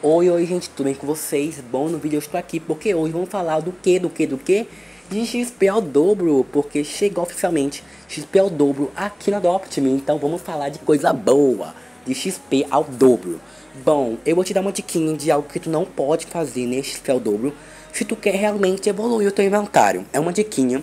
Oi, oi gente, tudo bem com vocês? Bom, no vídeo eu estou aqui porque hoje vamos falar do que, do que, do que? De XP ao dobro, porque chegou oficialmente XP ao dobro aqui na Adopt-me, então vamos falar de coisa boa, de XP ao dobro. Bom, eu vou te dar uma diquinha de algo que tu não pode fazer nesse XP ao dobro, se tu quer realmente evoluir o teu inventário. É uma diquinha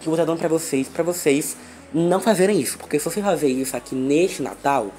que eu vou estar dando pra vocês, pra vocês não fazerem isso, porque se você fazer isso aqui neste Natal,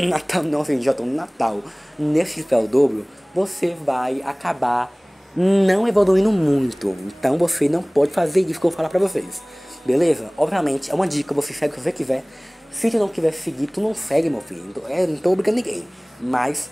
Natal não, gente, já estou no Natal, nesse ao dobro, você vai acabar não evoluindo muito. Então você não pode fazer isso que eu vou falar pra vocês. Beleza? Obviamente, é uma dica, você segue se você quiser. Se tu não quiser seguir, tu não segue, meu filho. Então, é, não tô obrigando ninguém. Mas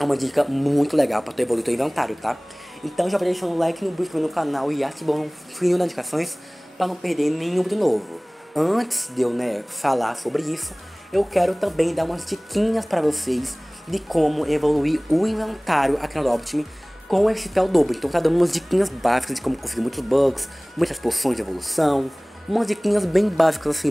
é uma dica muito legal pra tu evoluir teu inventário, tá? Então já vai deixando um like no vídeo no canal e ativando o sininho das notificações para não perder nenhum de novo. Antes de eu né, falar sobre isso, eu quero também dar umas diquinhas para vocês de como evoluir o inventário aqui no Optime com esse tal dobro. Então tá dando umas diquinhas básicas de como conseguir muitos bugs, muitas poções de evolução, umas diquinhas bem básicas assim,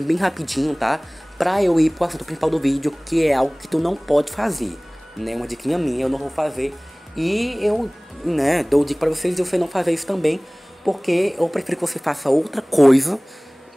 bem rapidinho, tá? Pra eu ir pro assunto principal do vídeo, que é algo que tu não pode fazer, né? Uma diquinha minha, eu não vou fazer. E eu, né, dou dica pra vocês de você não fazer isso também, porque eu prefiro que você faça outra coisa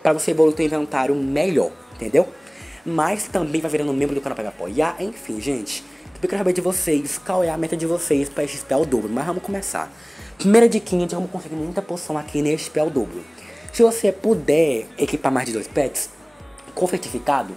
para você evoluir o inventário melhor, entendeu? Mas também vai virando membro do canal para apoiar, enfim, gente. Eu quero saber de vocês qual é a meta de vocês para esse spell dobro, mas vamos começar. Primeira diquinha de como conseguir muita poção aqui nesse spell dobro. Se você puder equipar mais de dois pets com certificado,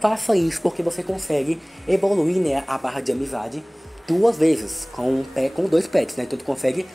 faça isso porque você consegue evoluir né, a barra de amizade duas vezes com, um pé, com dois pets, né? Então tu consegue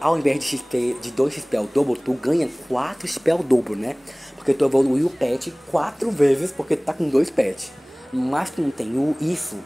ao invés de XP de 2 XP ao tu ganha 4 XP ao né? Porque tu evoluiu o pet 4 vezes porque tu tá com dois pets. Mas tu não tem isso,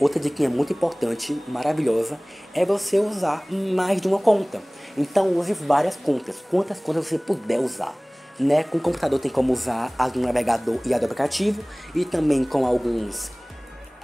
Outra dica muito importante, maravilhosa, é você usar mais de uma conta. Então use várias contas, quantas contas você puder usar. Né? Com o computador tem como usar a do navegador e a do aplicativo e também com alguns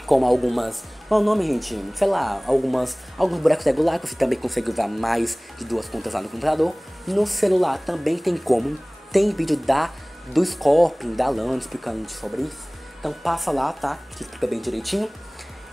com algumas, qual é o nome, gente? Sei lá, algumas, alguns bonecos regulares que você também consegue usar mais de duas contas lá no computador. No celular também tem como, tem vídeo da do Scorpion, da Lana explicando sobre isso. Então passa lá, tá? Que explica bem direitinho.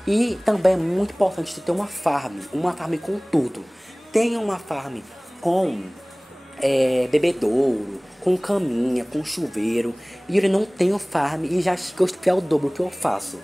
E também é muito importante ter uma farm, uma farm com tudo. Tenha uma farm com é, bebedouro, com caminha, com chuveiro. E ele não tem o farm e já que eu o dobro que eu faço.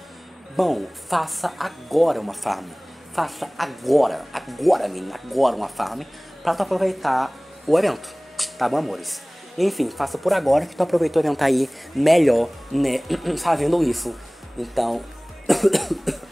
Bom, faça agora uma farm. Faça agora, agora menino, agora uma farm. Pra tu aproveitar o evento. Tá bom, amores? Enfim, faça por agora que tu aproveitou o evento aí melhor, né? Fazendo isso. Então...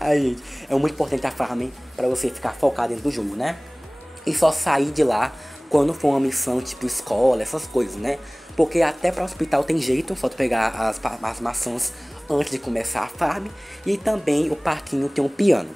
Aí, gente, é muito importante a farm para você ficar focado dentro do jogo, né? E só sair de lá quando for uma missão tipo escola, essas coisas, né? Porque até para hospital tem jeito, só tu pegar as, as maçãs antes de começar a farm. E também o parquinho tem um piano.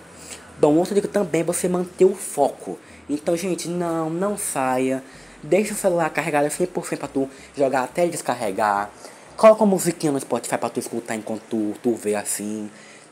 Bom, outra dica também é você manter o foco. Então, gente, não, não saia. Deixa o celular carregado 100% para tu jogar até descarregar. Coloca uma musiquinha no Spotify para tu escutar enquanto tu, tu vê assim.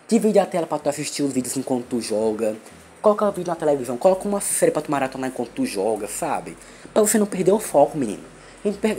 Divide a tela pra tu assistir os vídeos enquanto tu joga. Coloca vídeo na televisão. Coloca uma série pra tu maratonar enquanto tu joga, sabe? Pra você não perder o foco, menino.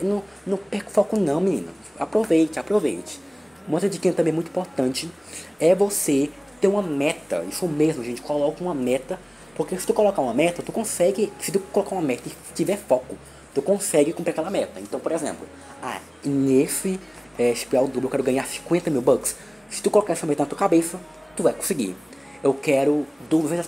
Não, não, perca o foco não, menino. Aproveite, aproveite. Uma outra dica também muito importante é você ter uma meta. Isso mesmo, gente. Coloca uma meta. Porque se tu colocar uma meta, tu consegue. Se tu colocar uma meta e tiver foco, tu consegue cumprir aquela meta. Então, por exemplo, ah, nesse é, Spell Double eu quero ganhar 50 mil bucks. Se tu colocar essa meta na tua cabeça, tu vai conseguir. Eu quero duas vezes as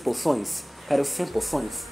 poções, quero 100 poções.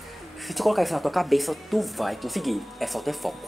Se tu colocar isso na tua cabeça, tu vai conseguir. É só ter foco.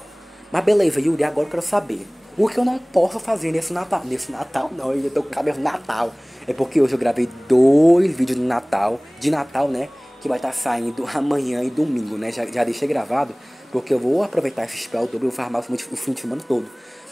Mas beleza, Yuri, agora eu quero saber. O que eu não posso fazer nesse Natal? Nesse Natal não, eu tô com cabelo Natal. É porque hoje eu gravei dois vídeos de Natal, de Natal, né? Que vai estar tá saindo amanhã e domingo, né? Já, já deixei gravado, porque eu vou aproveitar esse spell dobro e farmar o fim de semana todo.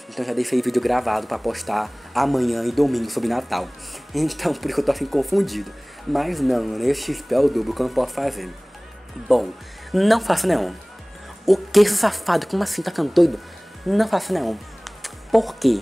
Então já deixei vídeo gravado para postar amanhã e domingo sobre Natal. Então por isso eu tô assim confundido. Mas não, nesse XP é o dobro que eu não posso fazer. Bom, não faça neon. O que esse safado? Como assim? Tá ficando doido? Não faça neon. Por quê?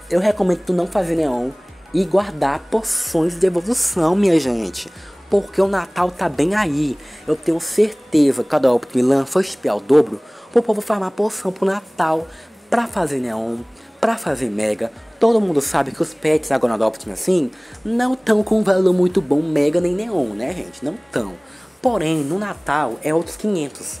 Eu recomendo tu não fazer neon e guardar poções de evolução, minha gente. Porque o Natal tá bem aí. Eu tenho certeza que cada Optic lança o XP ao dobro, o povo farmar poção pro Natal pra fazer neon, pra fazer mega, todo mundo sabe que os pets agora na Optimus assim não estão com um valor muito bom Mega nem Neon, né gente? Não estão. Porém, no Natal é outros 500.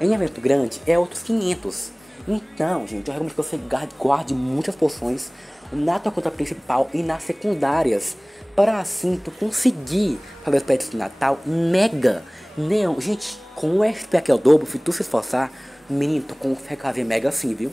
Em evento grande é outros 500. Então, gente, eu recomendo que você guarde muitas poções na tua conta principal e nas secundárias. Para assim tu conseguir fazer os pets de Natal mega. Neon, gente, com o FP aqui ao dobro, se tu se esforçar, menino, tu consegue fazer mega sim, viu?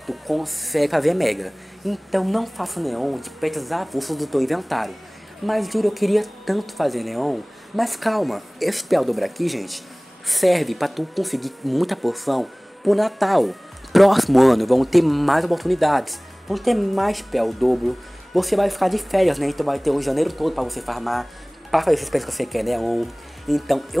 Tu consegue fazer mega. Então não faça neon de pets avulsos do teu inventário. Mas juro, eu queria tanto fazer neon. Mas calma, esse spell dobro aqui, gente, serve para tu conseguir muita poção pro Natal. Próximo ano vão ter mais oportunidades. Vão ter mais spell dobro. Você vai ficar de férias, né? Então vai ter o janeiro todo para você farmar. Para fazer esses spells que você quer, neon. Então eu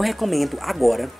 recomendo agora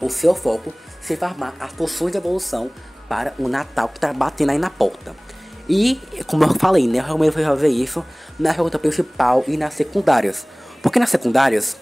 o seu foco se farmar as poções de evolução para o Natal que tá batendo aí na porta. E, como eu falei, né, eu recomendo fazer isso na rota principal e nas secundárias. Porque nas secundárias,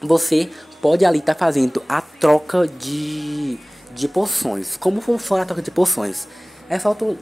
você pode ali estar tá fazendo a troca de, de poções. Como funciona a troca de poções? É só tu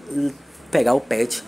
pegar o pet,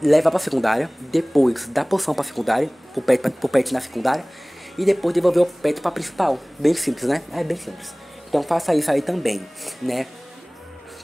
levar para secundária, depois dar poção para secundária, pro pet, pro pet na secundária, e depois devolver o pet para principal. Bem simples, né? É bem simples. Então faça isso aí também, né?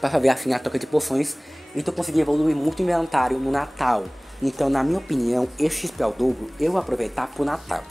Para fazer assim a troca de poções e tu conseguir evoluir muito o inventário no Natal. Então, na minha opinião, esse spell dobro eu vou aproveitar pro Natal.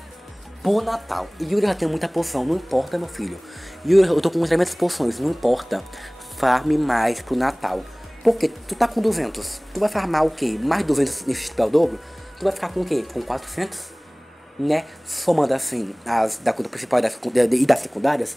Pro Natal. E Yuri já tem muita poção, não importa, meu filho. Yuri, eu tô com 300 poções, não importa. Farme mais pro Natal. Porque tu tá com 200, tu vai farmar o que? Mais 200 nesse spell dobro? Tu vai ficar com o que? Com 400? Né? Somando assim as da conta principal e das, das secundárias,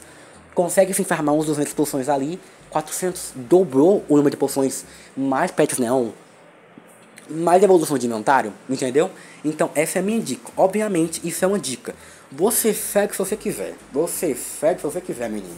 consegue se farmar uns 200 poções ali 400 dobrou o número de poções mais pets neon, mais evolução de inventário, entendeu? Então essa é a minha dica. Obviamente isso é uma dica. Você segue se você quiser. Você segue se você quiser, menino.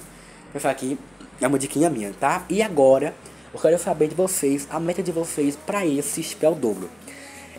Essa aqui é uma diquinha minha, tá? E agora eu quero saber de vocês, a meta de vocês para esse spell dobro.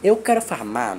Eu quero farmar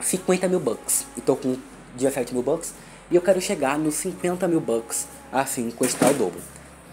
50 mil bucks. Estou com 17 mil bucks. E eu quero chegar nos 50 mil bucks assim com esse spell dobro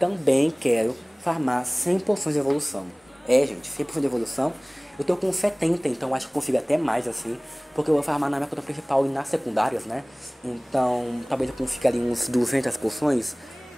também quero farmar 100 poções de evolução. É, gente, 100 poções de evolução. Eu tô com 70, então acho que consigo até mais, assim. Porque eu vou farmar na minha conta principal e nas secundárias, né? Então, talvez eu consiga ali uns 200 poções.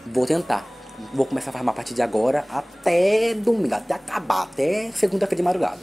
Vou tentar. Vou começar a farmar a partir de agora até domingo, até acabar, até segunda-feira de madrugada.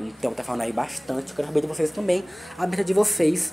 Então tá falando aí bastante. Eu quero saber de vocês também. A meta de vocês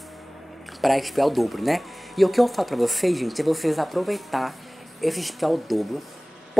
para espiar o dobro, né? E o que eu falo pra vocês, gente, é vocês aproveitar esse espiar o dobro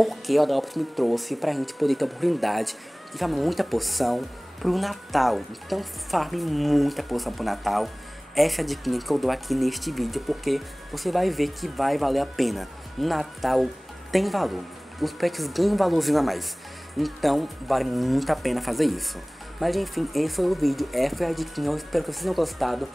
porque o Adopt me trouxe pra gente poder ter a oportunidade de farmar muita poção pro Natal. Então farme muita poção pro Natal. Essa é a dica que eu dou aqui neste vídeo, porque você vai ver que vai valer a pena. Natal tem valor. Os pets ganham um valorzinho a mais. Então vale muito a pena fazer isso. Mas enfim, esse foi o vídeo, essa foi a dica. Eu espero que vocês tenham gostado.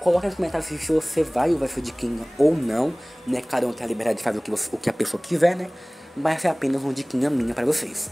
Coloque nos comentários se você vai vai ser diquinha ou não, né? Cada um tem a liberdade de fazer o que, você, o que a pessoa quiser, né? Mas é apenas uma diquinha minha para vocês.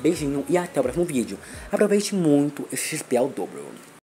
Beijinho e até o próximo vídeo. Aproveite muito esse XP ao dobro.